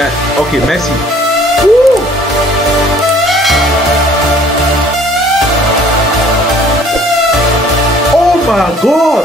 Okay, Messi. Woo! Oh my god!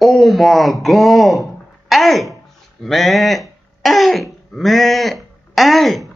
Oh my god! Hey! Man! Hey! Man! Hey!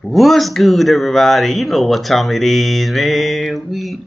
What's good, everybody? You know what time it is, man. We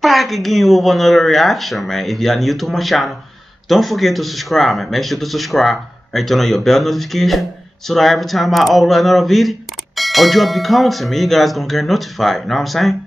back again with another reaction, man. If you are new to my channel, don't forget to subscribe, man. Make sure to subscribe and turn on your bell notification so that every time I upload another video or drop the content, man, you guys gonna get notified. You know what I'm saying?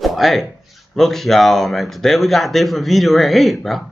Well, hey, look, y'all, man. Today we got different video right here, bro.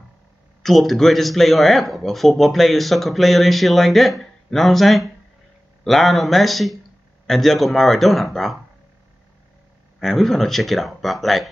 Two of the greatest player ever, bro. Football player, soccer player, and shit like that. You know what I'm saying? Lionel Messi and Diego Maradona, bro. Man, we're gonna check it out, bro. Like,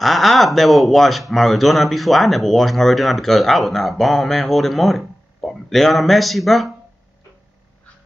I, I've never watched Maradona before. I never watched Maradona because I was not born, man, holding money. But Lionel Messi, bro.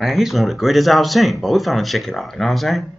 Man, he's one of the greatest I've seen. But we finna check it out, you know what I'm saying?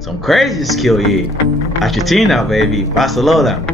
Some crazy skill here. Argentina, baby. Barcelona.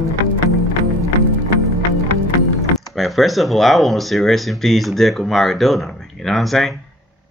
Man, first of all, I want to say rest in peace to Diego Maradona, man. You know what I'm saying?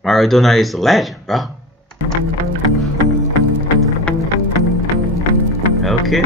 Maradona is a legend, bro. Okay.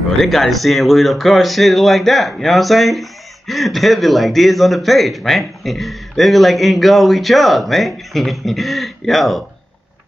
Bro, they got it saying with a car shit like that. You know what I'm saying? They'd be like this on the page, man. They'd be like in go with Chuck, man. Yo.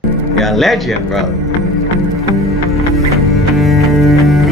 You're a legend, bro.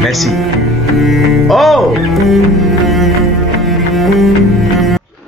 Messi. Oh!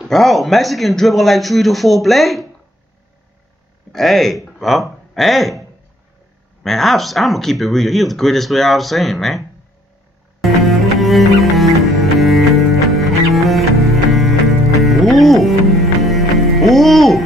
Bro, Messi can dribble like three to four play. Hey, bro. Hey. Man, i am going to keep it real. He was the greatest player I've seen, man. Ooh. Ooh.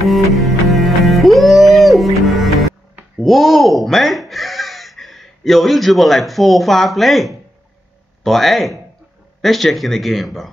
Ooh. Whoa, man. Yo, you dribble like four or five play. But hey, let's check in the game, bro.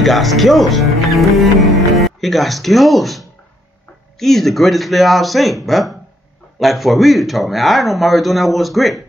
He got skills. He got skills. He's the greatest player I've seen, bro. Like for real talk, man. I know Maradona was great.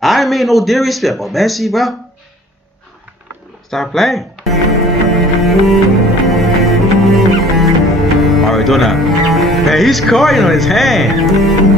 I mean no disrespect, but Messi, bro. Stop playing. Maradona. Man, he's crying on his hand.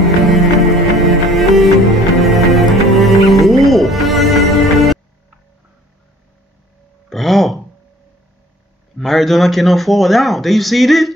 Maradona cannot fall down. Do you see this?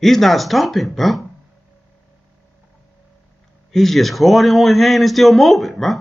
He's not stopping, bro. He's just crawling on his hand and still moving, bro.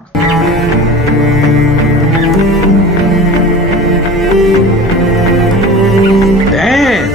Damn.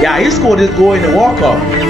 Yeah, he scored this goal in the World Cup.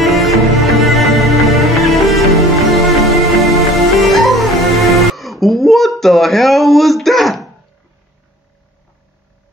The hell was that?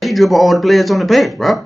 He dribbled all the players on the page, bro.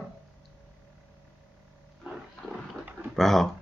Bro.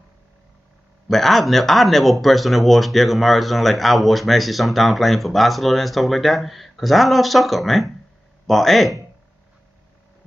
But I've never I've never personally watched Diego Maradona like I watch Messi sometimes playing for Barcelona and stuff like that. Cause I love soccer, man. But hey,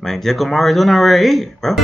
man, Diego Maradona right here, bro.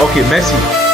Okay, Messi.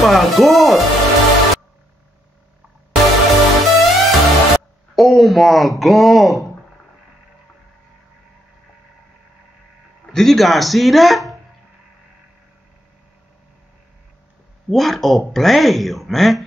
My god! Oh my god! Did you guys see that? What a play, man!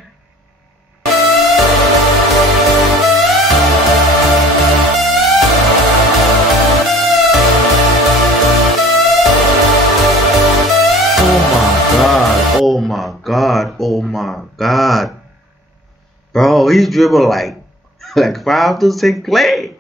Dribble like like five to six play.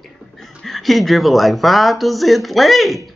He dribbled like five to six play.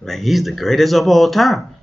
Like he's the greatest of all time.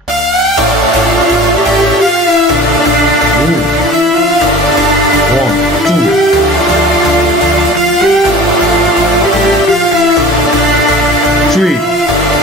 three,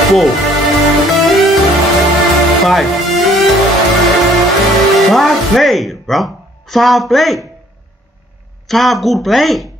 four, five. Five play, bro. Five play. Five good play.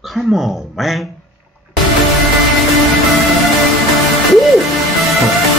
Come on, man. Woo!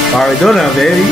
Maradona, baby.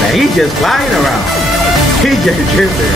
Man, he's just flying around. He just dribbling,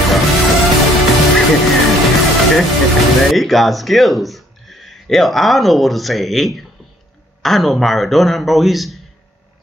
man, he got skills. Yo, I don't know what to say. I know Maradona, bro. He's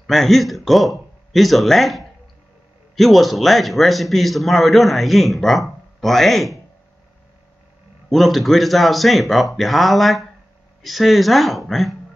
man, he's the GOAT. He's a legend. He was a legend. Peace to Maradona again, bro. But hey, one of the greatest I've seen, bro. The highlight, he says out, man.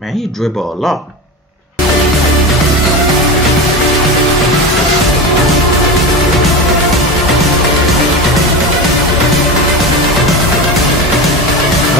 Man, he dribble a lot.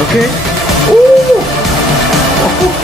Okay. Ooh.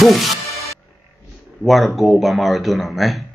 Boom. What a goal by Maradona, man.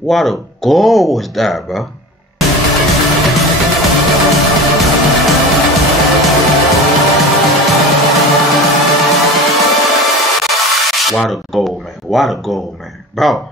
What a goal was that, bro. What a goal, man. What a goal, man. Bro,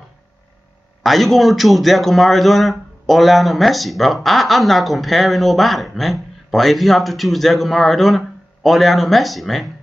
are you going to choose Diego Maradona or Lionel Messi, bro? I, I'm not comparing nobody, man. But if you have to choose Diego Maradona or Lionel Messi, man,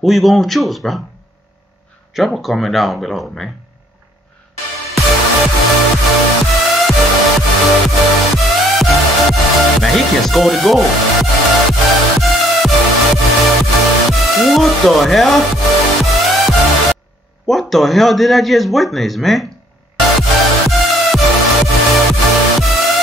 who you going to choose, bro? Drop a comment down below, man. Man, he can score the goal. What the hell? What the hell did I just witness, man?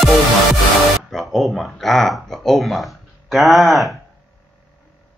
Oh my god, bro. Oh my god, bro. Oh my god.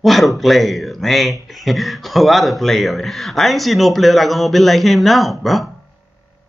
What a player, man. what a player, man. I ain't see no player that gonna be like him now, bro.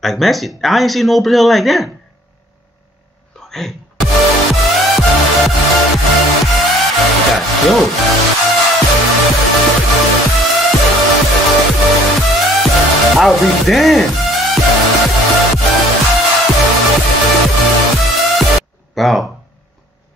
Like Messi. I ain't seen no player like that. But hey. Got killed. I'll be damned. Bro,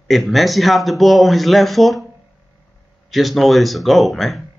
if Messi have the ball on his left foot, just know it's a goal, man.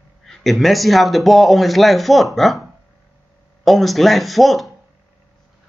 If Messi have the ball on his left foot, bro, on his left foot,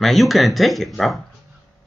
man, you can't take it, bro.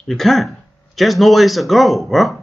You can't. Just know it's a goal, bro.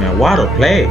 Man, what a play.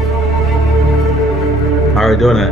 Maradona.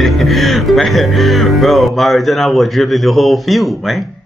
bro, Maradona was dribbling the whole field, man.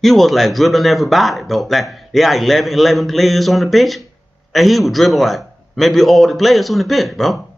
He was like dribbling everybody, bro. Like, they had 11, 11 players on the pitch. And he would dribble like maybe all the players on the pitch, bro.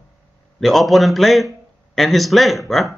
The opponent player and his player, bro.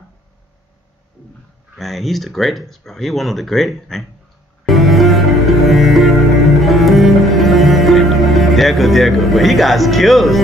Man, he's the greatest, bro. He one of the greatest, man. Good, there good. But he got skills.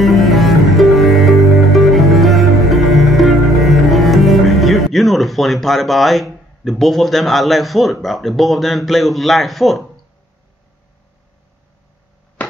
Man, you you know the funny part about it? The both of them are left footed, bro. The both of them play with left foot.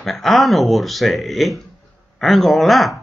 Man, I know what to say. I ain't gonna lie.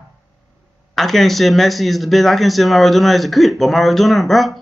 I can't say Messi is the best. I can't say Maradona is the great. But Maradona, bro.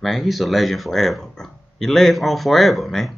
Man, he's a legend forever, bro. He live on forever, man.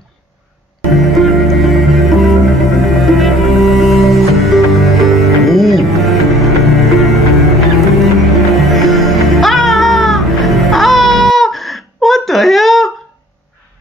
Ooh. Ah! Ah! What the hell?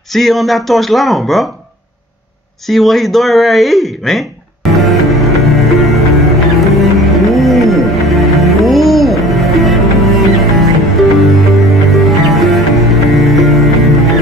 See on that touch long, bro. See what he doing right here, man.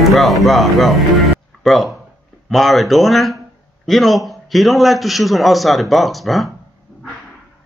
Bro, bro, bro. Bro, Maradona, you know, he don't like to shoot from outside the box, bro.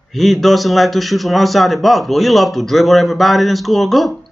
He doesn't like to shoot from outside the box, bro. He love to dribble everybody and score a goal.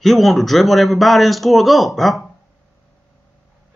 He want to dribble everybody and score a goal, bro.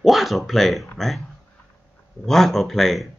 What a player, man. What a play!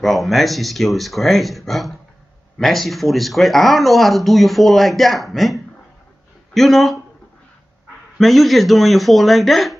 Bro, skill is crazy, bro. Messi foot is great. I don't know how to do your foot like that, man. You know? Man, you just doing your foot like that?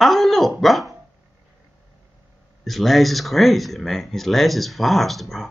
I don't know, bro. His legs is crazy, man. His legs is fast, bro.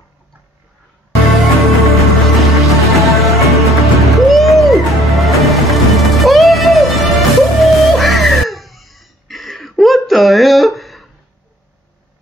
what the hell?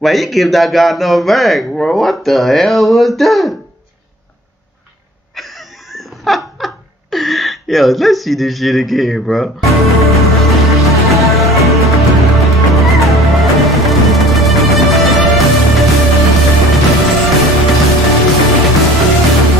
Man, you give that guy no back, bro. What the hell was that? Yo, let's see this shit again, bro.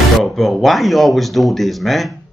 Bro, bro, why you always do this, man?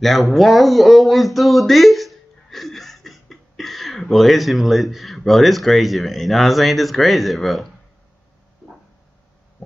Like, why you always do this? bro, it's bro, this crazy, man. You know what I'm saying? This crazy, bro.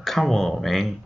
Come on, man.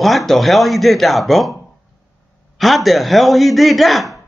How the hell he did that, bro? How the hell he did that?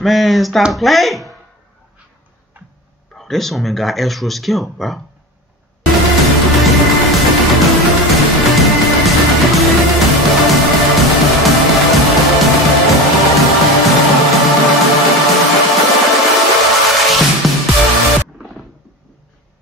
Man, stop playing. Bro, this woman got extra skill, bro.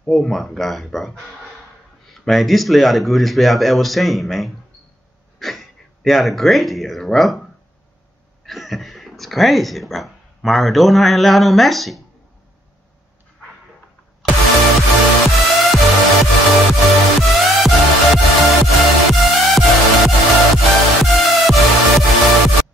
Oh my god, bro. Man, these players are the greatest player I've ever seen, man. they are the greatest, bro. it's crazy, bro. Maradona and Lionel Messi.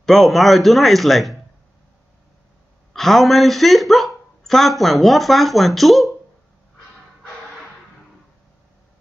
Bro, Maradona is like, how many feet, bro? 5.1, 5.2?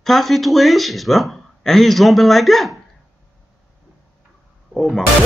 Five feet two inches, bro. And he's jumping like that. Oh my god.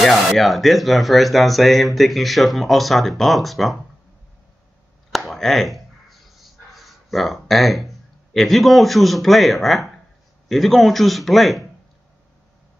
Yeah, yeah. This is my first time seeing him taking shot from outside the box, bro. Well, hey. Bro, hey. If you're gonna choose a player, right? If you're gonna choose to play,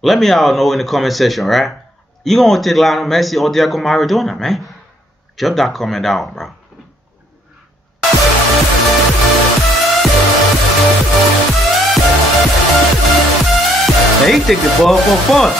let me all know in the comment section, right? You gonna take Lionel Messi or Diego Maradona, man? Drop that comment down, bro. he take the ball for fun.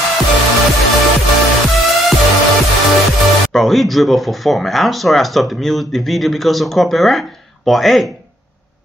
Bro, he dribble for fun, man. I'm sorry I stopped the music, the video because of copyright. But hey,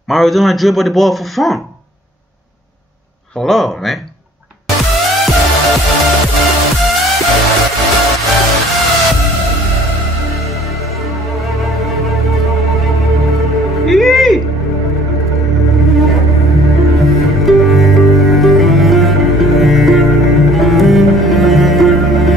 Maradona dribble the ball for fun. Hello, man.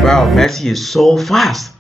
Bro, Messi is so fast.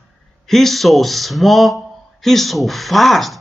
He's so small. He's so fast.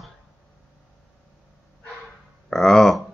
Bro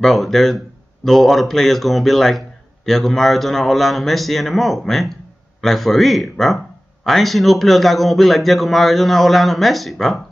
bro, there's no other players gonna be like Diego Maradona or Lionel Messi anymore, man. Like for real, bro. I ain't seen no players that gonna be like Diego Maradona or Lionel Messi, bro.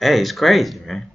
Hey, it's crazy, man.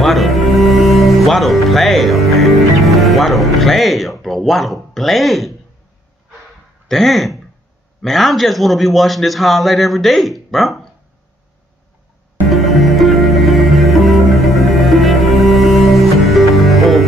What a what a player, man. What a player, bro. What a player. Damn. Man, I'm just want to be watching this highlight every day, bro. Oh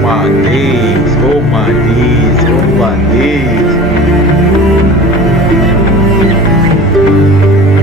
my days. Oh my days. Oh my days.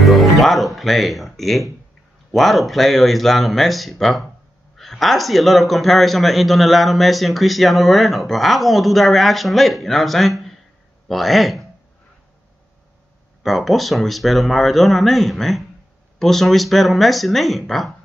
Bro, what a player, yeah? What a player is Lionel Messi, bro. I see a lot of comparison between Lionel Messi and Cristiano Ronaldo, bro. I'm gonna do that reaction later, you know what I'm saying? But hey, Bro, put some respect on Maradona name, man. Put some respect on Messi name, bro.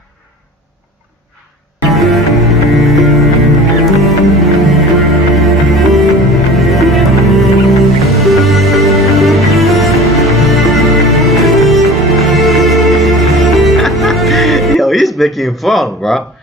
Yo, he's making fun, bro.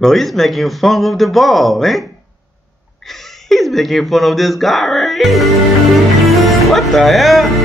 Bro, he's making fun of the ball, man. he's making fun of this guy right. What the hell?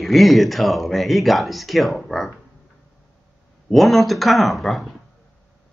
He really tough, man. He got his kill, bro. One of the kind, bro.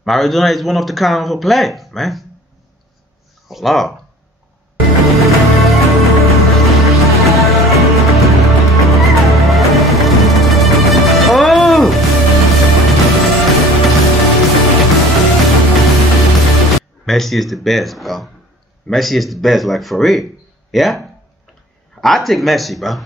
Maradona is one of the kind a play, man. On. Oh! Messi is the best, bro. Messi is the best, like for real. Yeah? I take Messi, bro.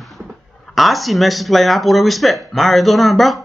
I see Messi playing, I put a respect. Maradona, bro.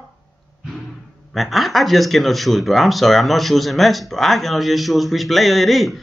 Man, I, I just cannot choose, bro. I'm sorry, I'm not choosing Messi, bro. I cannot just choose which player it is.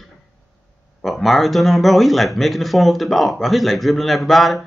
But Maradona, bro, he's like making the fun of the ball, bro. He's like dribbling everybody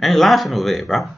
and laughing over it, bro.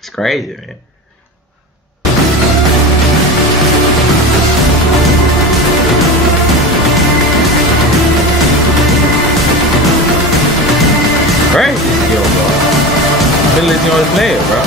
It's crazy, man. Crazy skill, bro. Bro.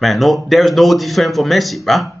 Man, no, there's no defense for Messi, bro.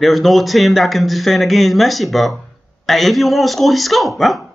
There's no team that can defend against Messi, bro. And if you want to score, he score, bro.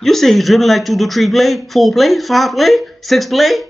You say he's dribbling like two to three play, four play, five play, six play.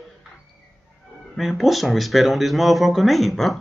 Man, put some respect on this motherfucker name, bro.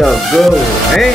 The goal, man?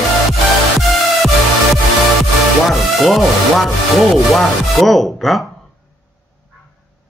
Goal, what a goal, what a goal, bro.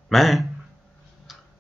Man.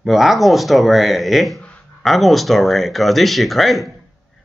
Bro, I'm gonna start right here, eh? I'm gonna start right here, cause this shit crazy.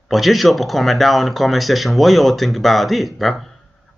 But just drop a comment down in the comment section what y'all think about this, bro.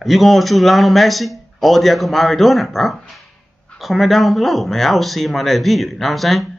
You gonna choose Lionel Messi or Diego Maradona, bro? Comment down below, man. I will see you in my next video. You know what I'm saying?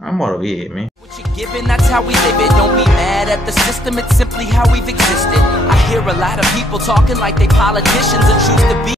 I'm out of here, man. What you're given, that's how we live it. Don't be mad at the system, it's simply how we've existed. I hear a lot of people talking like they politicians and choose to be.